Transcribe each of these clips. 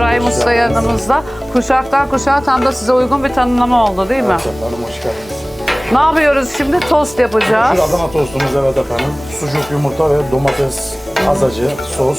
İbrahim Usta yanımızda. Kuşaktan kuşağa tam da size uygun bir tanımlama oldu değil mi? Evet efendim hoş geldiniz. Ne yapıyoruz şimdi? Tost yapacağız. Şu Adana tostumuz evet efendim. Sucuk, yumurta ve domates azacı, sos.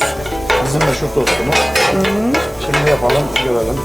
Bizim meşhur tostumuz. Şimdi yapalım, görelim.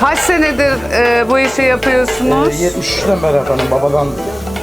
Kaç senedir e, bu işi yapıyorsunuz? 73'ten beri efendim babadan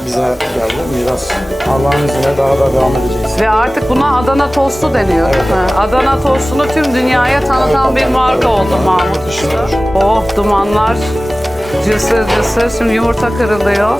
bize geldi miras. Allah'ın izniyle daha da devam edeceğiz. Ve artık buna Adana tostu deniyor. Ha, Adana tostunu tüm dünyaya tanıtan bir marka oldu Mahmut Usta. Oh dumanlar cısır cısır. Şimdi yumurta kırılıyor.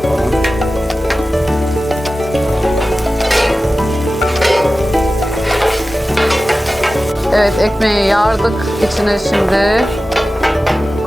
Evet ekmeği yardık. İçine şimdi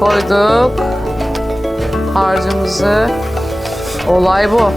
koyduk harcımızı. Olay bu.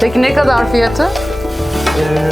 Peki ne kadar fiyatı? Ee,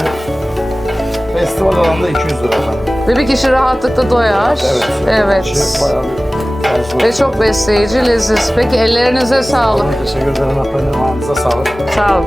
festival alanında 200 lira efendim. Ve bir kişi rahatlıkla doyar. Evet. Evet. Şey, bayağı bir fazla. Ve çok besleyici, leziz. Peki ellerinize sağlık. Teşekkür ederim efendim. Ağzınıza sağlık. Sağ olun.